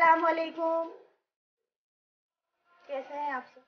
अस्सलाम वालेकुम कैसे हैं आप सब?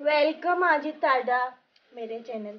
वेलकम आजिद टाडा मेरे चैनल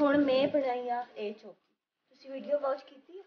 ਹੁਣ ਮੈਂ ਬਣਾਈ ਆ ਇਹ ਚੌਕੀ ਤੁਸੀਂ ਵੀਡੀਓ ਵਾਚ ਕੀਤੀ ਹੈ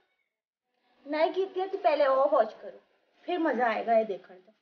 ਨਹੀਂ ਕੀਤੀ ਹੈ ਤਾਂ ਪਹਿਲੇ ਉਹ ਵਾਚ ਕਰੋ ਫਿਰ ਮਜ਼ਾ ਆਏਗਾ ਇਹ ਦੇਖਣ ਦਾ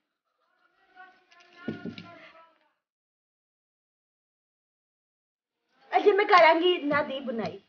ਅੱਜ ਮੈਂ ਕਰਾਂਗੀ ਇਹਨਾਂ ਦੀ ਬੁਣਾਈ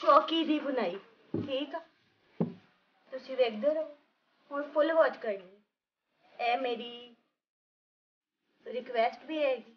ਚੌਕੀ ਦੀ ਬੁਣਾਈ ਠੀਕ ਆ ਤੁਸੀਂ ਵੇਖਦੇ ਰਹੋ ਹੁਣ ਫੁੱਲ ਵਾਚ ਕਰਨੀ ਇਹ ਮੇਰੀ ਰਿਕਵੈਸਟ ਵੀ ਹੈਗੀ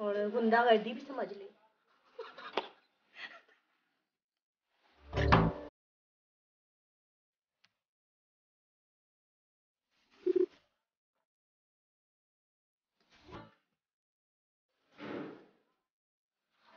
ਔਰ ਗੁੰਡਾਗਰਦੀ ਵੀ ਸਮਝ ਲਈ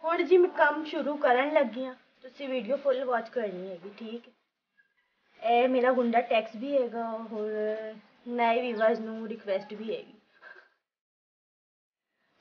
ਹੁਣ ਜੀ ਮੈਂ ਕੰਮ ਸ਼ੁਰੂ ਕਰਨ ਲੱਗੀ ਹਾਂ ਤੁਸੀਂ ਵੀਡੀਓ ਫੁੱਲ ਵਾਚ ਕਰਨੀ ਹੈਗੀ ਠੀਕ ਹੈ ਇਹ ਮੇਰਾ ਗੁੰਡਾ ਟੈਕਸ ਵੀ ਹੈਗਾ ਹੋਰ ਨਏ ਵੀਵਰਸ ਨੂੰ ਰਿਕਵੈਸਟ ਵੀ ਹੈਗੀ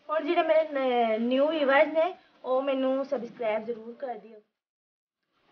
ਹੁਣ ਜਿਹੜੇ ਮੇਰੇ ਨਿਊ ਵੀਵਰਸ ਨੇ ਉਹ ਮੈਨੂੰ ਸਬਸਕ੍ਰਾਈਬ ਜ਼ਰੂਰ ਕਰ ਦਿਓ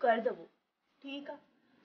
ਕਰ ਦਵੋ ਠੀਕ ਆ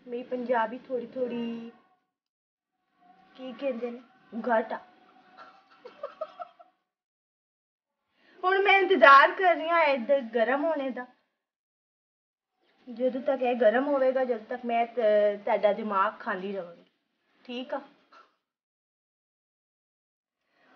ਮੇਰੀ ਪੰਜਾਬੀ ਥੋੜੀ ਥੋੜੀ ਕੀ ਕਹਿੰਦੇ ਨੇ ਘੱਟ ਆ ਹੁਣ ਮੈਂ ਇੰਤਜ਼ਾਰ ਕਰ ਰਹੀ ਹਾਂ ਇੱਧਰ ਗਰਮ ਹੋਣੇ ਦਾ ਜਦੋਂ ਤੱਕ ਇਹ ਗਰਮ ਹੋਵੇਗਾ ਜਦੋਂ ਤੱਕ ਮੈਂ ਤ- ਤੁਹਾਡਾ ਦਿਮਾਗ ਖਾਂਦੀ ਰਹਾਂਗੀ ਠੀਕ ਆ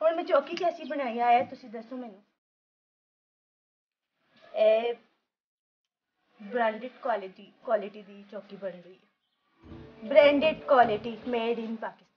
ਹੁਣ ਮੈਂ ਚੌਕੀ ਕੈਸੀ ਬਣਾਈ ਆ ਇਹ ਤੁਸੀਂ ਦੱਸੋ ਮੈਨੂੰ ਇਹ ਬ੍ਰਾਂਡਡ ਕੁਆਲਿਟੀ ਕੁਆਲਿਟੀ ਦੀ ਚੌਕੀ ਬਣ ਰਹੀ ਹੈ branded quality made in Pakistan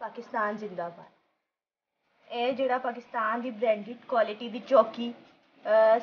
Pakistan ਜ਼ਿੰਦਾਬਾਦ एह् जेह्ड़ा पाकिस्तान दी ब्रांडेड क्वालिटी दी चौकी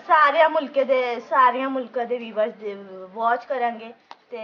सारे मुल्खें दे सारे मुल्खें दे व्यूअर्स वाच करन गे ते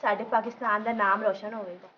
साड्डे पाकिस्तान दा नाम रोशन होवे गा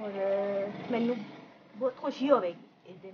होर मैनू बोह्त खुशी होवेगी एह्दे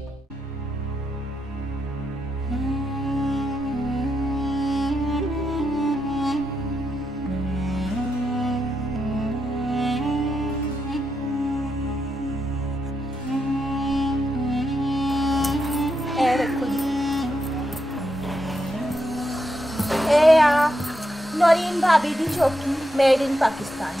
भाभी दी चौकी मेड इन पाकिस्तान।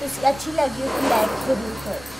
तो अच्छी लगी हो तो लाइक ज़रूर कर।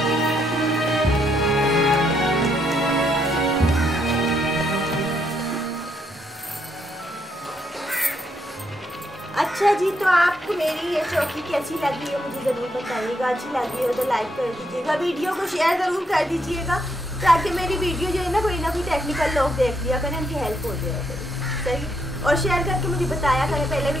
जी तो आपको मेरी ये चौकी कैसी लगी है, मुझे ज़रूर बताइएगा। अच्छी लगी हो तो लाइक कर दीजिएगा। वीडियो को शेयर ज़रूर कर दीजिएगा, ताकि मेरी वीडियो जो है ना, कोई ना कोई टेक्निकल लोग देख लिया करें, उनकी हेल्प हो जाए। सही? और शेयर करके मुझे बताया करें, पहले भी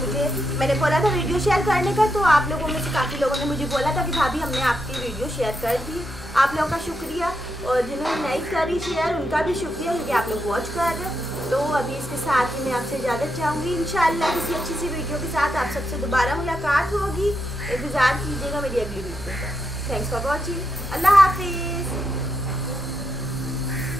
मुझे, मैंने बोला था वीडियो शेयर करने का तो आप लोगों में से काफ़ी लोगों ने मुझे बोला था कि भाभी, हमने आपकी वीडियो शेयर कर दी। आप लोगों का शुक्रिया, और जिन्होंने नहीं करी शेयर उनका भी शुक्रिया, क्योंकि आप लोग वॉच कर रहे हैं। तो अभी इसके साथ ही मैं आपसे इजाज़त चाहूँगी। इन किसी अच्छी सी वीडियो के साथ आप सबसे दोबारा मुलाकात होगी। इंतज़ार कीजिएगा मेरी अगली वीडियो का थैंक्स फॉर वॉचिंग अल्लाह हाफिज़।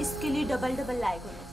इसके लिए डबल डबल लाइक होना।